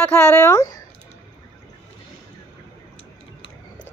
क्या खा रहे हो?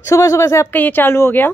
सुबह सुबह से आपका ये चालू हो गया।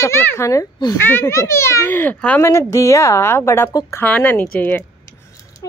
चॉकलेट खाने? दिया? हाँ मैंने दिया बट आपको खाना नहीं चाहिए। तो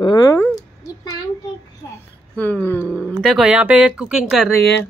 हम्म? ये पैनकेक है। हम्म देखो यहाँ पे एक कुकिंग कर रही है।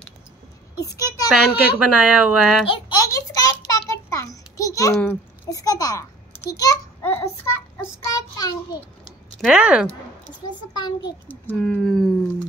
इसके पैनकेक बनाया हुआ है। एक, एक इसका एक पैकेट था ठीक है? हम्म। इसका तरह ठीक है? उसका उसका एक पैनकेक है? उसमें से पैनकेक हम्म।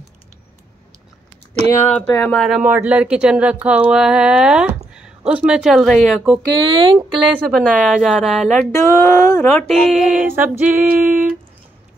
तो यहाँ पे हमारा मॉडलर किचन रखा हुआ है। उसमें चल रही है कुकिंग क्ले से बनाया जा रहा है लड्डू रोटी सब्ज़ी।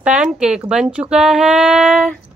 पैनकेक बन चुका है।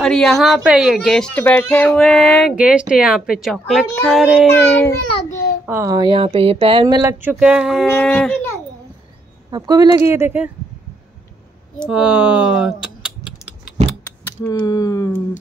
और यहाँ पे ये गेस्ट बैठे हुए हैं। गेस्ट यहाँ पे चॉकलेट खा रहे हैं। हाँ यहाँ पे ये पैर में लग चुका है। आपको भी लगी है देखे? ये हम्म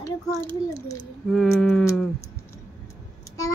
अरे खाद भी लगे हम्म